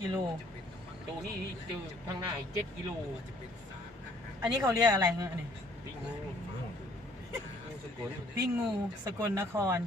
กิโลตัวนี้เจอข้างหน้าอีกเจ็ดกิโลอันนี้เขาเรียกอะไรฮะอันนี้ปิ้งงูงูสกุลปิ้งงูสกลนคร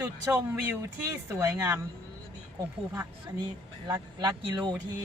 จุดชมวิวที่สวยงามของภูพะอันนี้ลักลักกิโลที่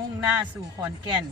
มุ่งหน้าสู่ขอนแก่น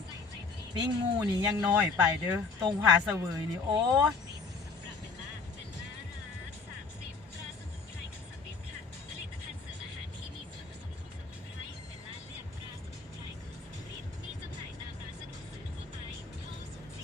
ปิ้งงูนี่ยังน้อยไปเด้อตรงผาเสวยนี่โอ้ย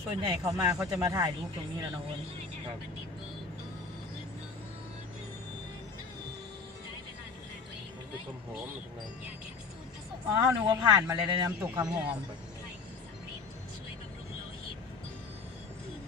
ส่วนใหญ่เขามาเขาจะมาถ่ายรูปตรงนี้แหล้วน้องอ้นครับมันเป็นต้มหอมอยู่ตรงไหน อ๋อหนูว่าผ่านมาเลยนะน้ำตกคำหอม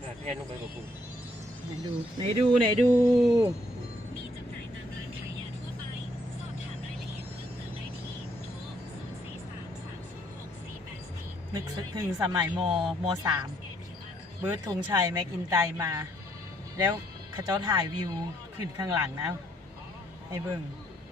น่าแทนลงไปกับผมไหนดูไหนดูไหนดูนึกถึงสมัยมมสามเบิร์ดธงชัย แม็กอินไตมา แล้วเขาเจ้าถ่ายวิวขึ้นข้างหลังนะให้เบิ่ง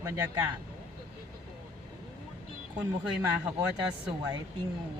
บรรยากาศ คนบ่เคยมาเขาก็จะสวยปิ้งงู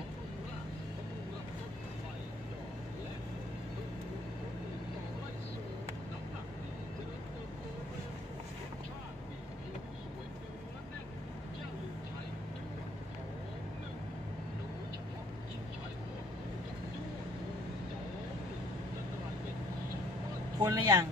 พ้นหรือยัง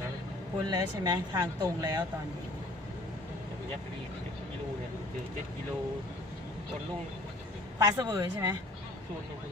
นะพ้นแล้วใช่ไหมทางตรงแล้วตอนนี้ ยัดไปอีกเจ็ดกิโลเนี่ยเจอเจ็ดกิโลคนลุงฟ้าเสวยใช่ไหมส่วนลงไป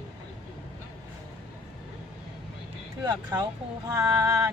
เทือกเขาภูพาน